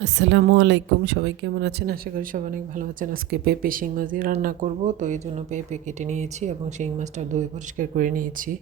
আসসালামু আলাইকুম, সবাই কেমন আছেন? আশা করি সবাই অনেক ভালো আছেন। আজকে পেঁপে শিং মাছ দিয়ে রান্না করব, তো এই জন্য পেঁপে কেটে নিয়েছি এবং শিং মাছটা ধুয়ে পরিষ্কার করে নিয়েছি।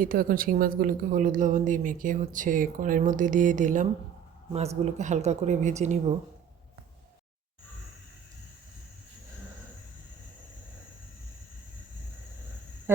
এই তো এখন শিং মাছগুলোকে হলুদ লবণ দিয়ে মেখে হচ্ছে কড়াইয়ের মধ্যে দিয়ে দিলাম। মাছগুলোকে হালকা করে ভেজে নিব।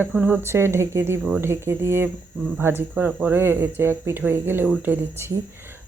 এখন হচ্ছে ঢেকে দিব। ঢেকে দিয়ে ভাজি করার পরে যে এক পিঠ হয়ে গেলে উল্টে দিচ্ছি।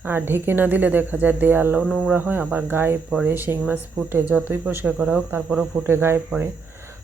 আর ঢেকে না দিলে দেখা যায় দেয়ালও নোংরা হয়, আবার গায়ে পড়ে। শিং মাছ ফুটে, যতই পরিষ্কার করা হোক, তারপরেও ফুটে গায়ে পড়ে।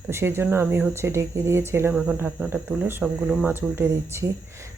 তো সেই জন্য আমি হচ্ছে ঢেকে দিয়েছিলাম, এখন ঢাকনাটা তুলে সবগুলো মাছ উল্টে দিচ্ছি।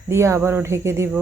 দিয়ে আবারও ঢেকে দিব।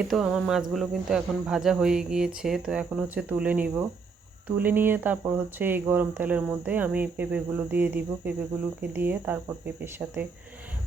এ তো আমার মাছগুলো কিন্তু এখন ভাজা হয়ে গিয়েছে, তো এখন হচ্ছে তুলে নিব। তুলে নিয়ে তারপর হচ্ছে এই গরম তেলের মধ্যে আমি পেঁপেগুলো দিয়ে দিব। পেঁপেগুলোকে দিয়ে তারপর পেঁপের সাথে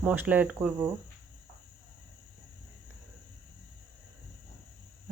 মশলা অ্যাড করব।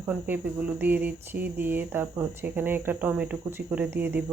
এখন পেঁপেগুলো দিয়ে দিচ্ছি, দিয়ে তারপর হচ্ছে এখানে একটা টমেটো কুচি করে দিয়ে দিব।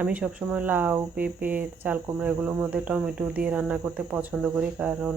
আমি সবসময় লাউ, পেঁপে, চাল কুমড়া এগুলোর মধ্যে টমেটো দিয়ে রান্না করতে পছন্দ করি, কারণ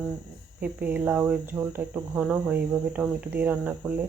পেঁপে লাউয়ের ঝোলটা একটু ঘন হয়, এইভাবে টমেটো দিয়ে রান্না করলে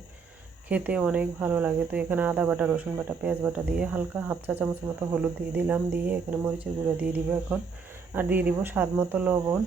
খেতে অনেক ভালো লাগে। তো এখানে আদা বাটা, রসুন বাটা, পেঁয়াজ বাটা দিয়ে হালকা হাফ চা চামচের মতো হলুদ দিয়ে দিলাম, দিয়ে এখানে মরিচের গুঁড়ো দিয়ে দিব এখন। আর দিয়ে দিব স্বাদ মতো লবণ।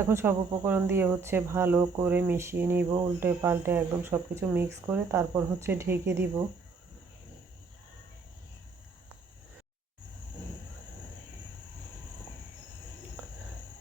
এখন সব উপকরণ দিয়ে হচ্ছে ভালো করে মিশিয়ে নিব, উল্টে পাল্টে একদম সব কিছু মিক্স করে তারপর হচ্ছে ঢেকে দিব।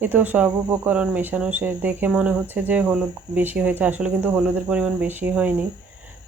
এ তো সব উপকরণ মেশানো শেষ। দেখে মনে হচ্ছে যে হলুদ বেশি হয়েছে। আসলে কিন্তু হলুদের পরিমাণ বেশি হয়নি।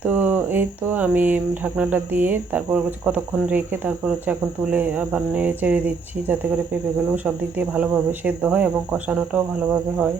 তো এই তো আমি ঢাকনাটা দিয়ে তারপর হচ্ছে কতক্ষণ রেখে তারপর হচ্ছে এখন তুলে আবার নেড়ে চেড়ে দিচ্ছি যাতে করে পেঁপেগুলো সব দিক দিয়ে ভালোভাবে সেদ্ধ হয় এবং কষানোটাও ভালোভাবে হয়।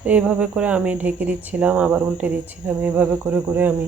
তো এইভাবে করে আমি ঢেকে দিচ্ছিলাম, আবার উল্টে দিচ্ছিলাম। এইভাবে করে করে আমি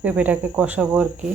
পেঁপেটাকে কষাবো আর কি।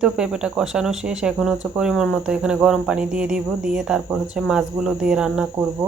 তো পেঁপেটা কষানো শেষ। এখন হচ্ছে পরিমাণ মতো এখানে গরম পানি দিয়ে দিব। দিয়ে তারপর হচ্ছে মাছগুলো দিয়ে রান্না করব।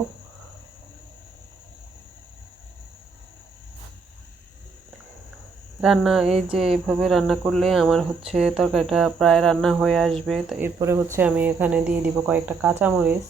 রান্না, এই যে এইভাবে রান্না করলে আমার হচ্ছে তরকারিটা প্রায় রান্না হয়ে আসবে। তো এরপরে হচ্ছে আমি এখানে দিয়ে দিব কয়েকটা কাঁচামরিচ।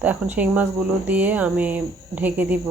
তো এখন শিং মাছগুলো দিয়ে আমি ঢেকে দিব।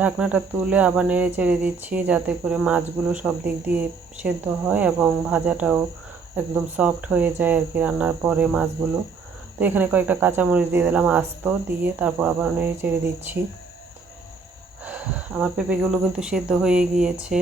ঢাকনাটা তুলে আবার নেড়ে চেড়ে দিচ্ছি যাতে করে মাছগুলো সব দিক দিয়ে সেদ্ধ হয় এবং ভাজাটাও একদম সফট হয়ে যায় আর কি রান্নার পরে মাছগুলো। তো এখানে কয়েকটা কাঁচামরিচ দিয়ে দিলাম আস্ত দিয়ে তারপর আবার নেড়ে চেড়ে দিচ্ছি। আমার পেঁপেগুলো কিন্তু সেদ্ধ হয়ে গিয়েছে।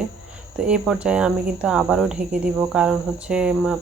তো এই পর্যায়ে আমি কিন্তু আবারও ঢেকে দিব, কারণ হচ্ছে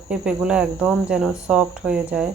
পেঁপেগুলো একদম যেন সফট হয়ে যায়।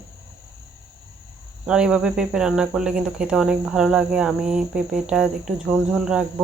আর এইভাবে পেঁপে রান্না করলে কিন্তু খেতে অনেক ভালো লাগে। আমি পেঁপেটা একটু ঝোল ঝোল রাখব।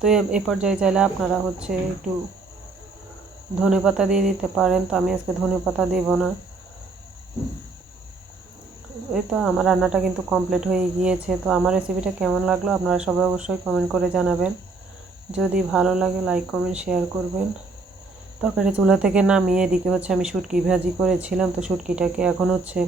তো এ পর্যায়ে চাইলে আপনারা হচ্ছে একটু ধনে পাতা দিয়ে দিতে পারেন। তো আমি আজকে ধনে পাতা দেব না। এই তো আমার রান্নাটা কিন্তু কমপ্লিট হয়ে গিয়েছে। তো আমার রেসিপিটা কেমন লাগল আপনারা সবাই অবশ্যই কমেন্ট করে জানাবেন। যদি ভালো লাগে লাইক কমেন্ট শেয়ার করবেন। তরকারি চুলা থেকে নামিয়ে এদিকে হচ্ছে আমি শুটকি ভাজি করেছিলাম। তো শুটকিটাকে এখন হচ্ছে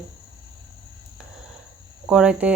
কড়াইতে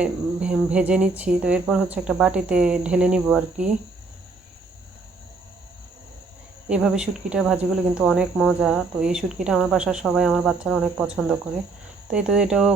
ভেজে নিচ্ছি। তো এরপর হচ্ছে একটা বাটিতে ঢেলে নিব আর কি। এভাবে শুটকিটা, ভাজিগুলো কিন্তু অনেক মজা। তো এই শুটকিটা আমার বাসার সবাই, আমার বাচ্চারা অনেক পছন্দ করে। তো এই তো এটাও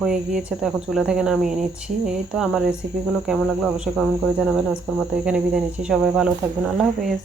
হয়ে গিয়েছে, তো এখন চুলা থেকে নামিয়ে নিচ্ছি। এই তো আমার রেসিপিগুলো কেমন লাগল অবশ্যই কমেন্ট করে জানাবেন। আজকের মতো এখানে বিদায় নিচ্ছি। সবাই ভালো থাকবেন। আল্লাহ হাফেজ।